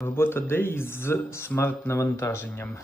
Робота DEI з смарт-навантаженням.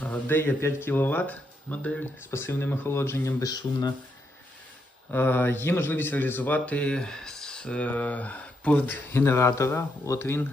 DEI 5 кВт модель з пасивним охолодженням безшумна. Є можливість реалізувати з е, порт генератора. От він.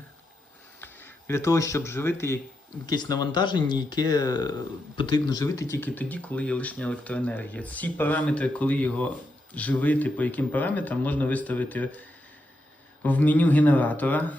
Для того, щоб живити якесь навантаження, яке е, потрібно живити тільки тоді, коли є лишня електроенергія. Ці параметри, коли його живити, по яким параметрам, можна виставити в меню генератора.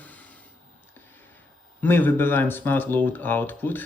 Ми вибираємо Smart Load Output,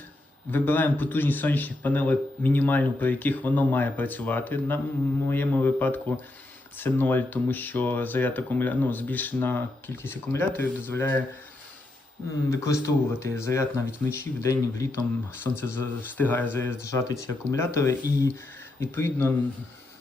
вибираємо потужність сонячних панелей мінімальну, по яких воно має працювати. На моєму випадку це 0, тому що заряд акумуля... ну, збільшена кількість акумуляторів дозволяє використовувати заряд навіть вночі, вдень, влітом сонце встигає заряджати ці акумулятори і відповідно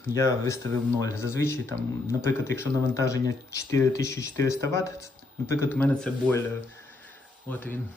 я виставив 0. Зазвичай, там, наприклад, якщо навантаження 4400 Вт, наприклад, у мене це бойлер. От він.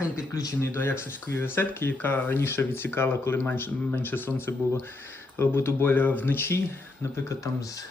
Він підключений до яксовської розетки, яка раніше відсікала, коли менше, менше сонце було роботу бойлера вночі, наприклад, там з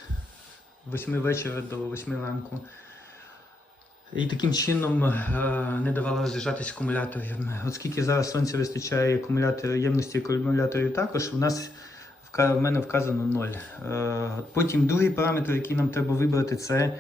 8 вечора до 8 ранку. І таким чином е, не давала розряджатись акумуляторів. Оскільки зараз сонця вистачає акумулятор, ємності акумуляторів також, у нас в мене вказано 0. Е, Потім другий параметр, який нам треба вибрати, це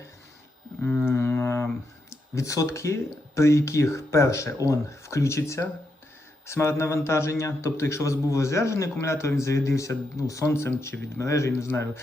м, відсотки, при яких перше он включиться смарт-навантаження. Тобто, якщо у вас був розряджений акумулятор, він зарядився ну, сонцем чи від мережі, не знаю.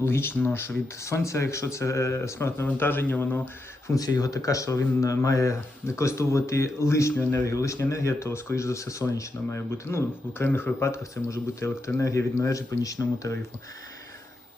Логічно, що від сонця, якщо це е, смарт-навантаження, воно функція його така, що він е, має використовувати лишню енергію. Лишня енергія, то, скоріш за все, сонячна має бути. Ну, в окремих випадках це може бути електроенергія від мережі по нічному тарифу.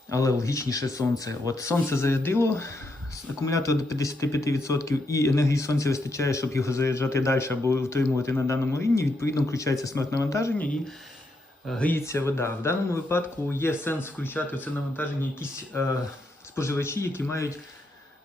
Але логічніше сонце. От сонце зарядило акумулятор до 55% і енергії сонця вистачає, щоб його заряджати далі або утримувати на даному рівні. Відповідно, включається смарт-навантаження і е, гріється вода. В даному випадку є сенс включати в це навантаження якісь е, споживачі, які мають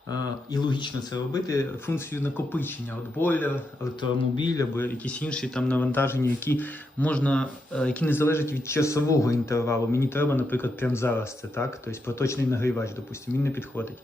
е, і логічно це робити, функцію накопичення, от бойлер, електромобіль або якісь інші там навантаження, які можна, е, які не залежать від часового інтервалу. Мені треба, наприклад, прямо зараз це так. Тобто проточний нагрівач, допустимо, він не підходить.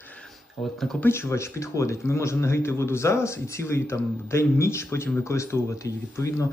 От накопичувач підходить. Ми можемо нагріти воду зараз і цілий там день, ніч потім використовувати її. Відповідно,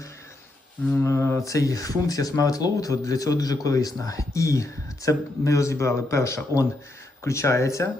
м, цей функція Smart Load от для цього дуже корисна. І це ми розібрали. Перша on включається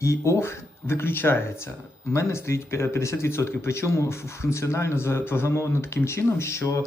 і off виключається. У мене стоїть 50%. Причому функціонально запрограмовано таким чином, що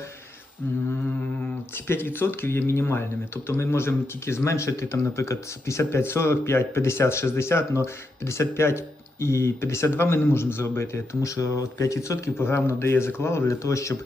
ці 5% є мінімальними. Тобто ми можемо тільки зменшити, там, наприклад, 55-45, 50-60, але 55 і 52 ми не можемо зробити, тому що от 5% програмно дає заклало для того, щоб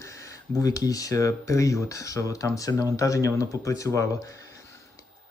був якийсь е, період, що там це навантаження воно попрацювало.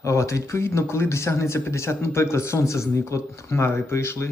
От, відповідно, коли досягнеться 50, наприклад, сонце зникло, хмари прийшли,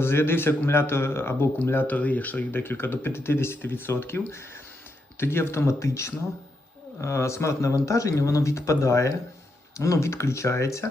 зарядився акумулятор або акумулятори, якщо їх декілька, до 50%, тоді автоматично е, смарт-навантаження воно відпадає, воно відключається.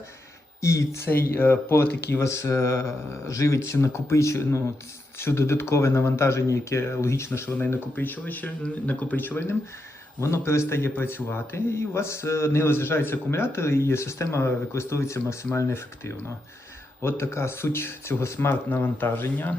І цей е, порт, який у вас е, живить цю накопичу, ну, цю додаткове навантаження, яке логічно, що воно є накопичувальним, воно перестає працювати, і у вас не розряджається акумулятор, і система використовується максимально ефективно. От така суть цього смарт-навантаження.